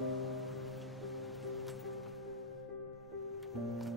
thank you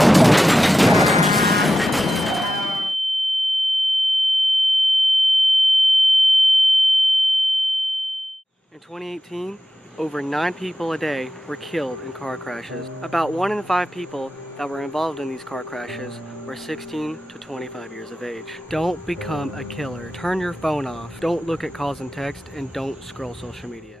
over 9 people a day were killed in car crashes. About 1 in 5 people that were involved in these car crashes were 16 to 25 years of age. Don't become a killer. Turn your phone off. Don't look at calls and text and don't scroll social media.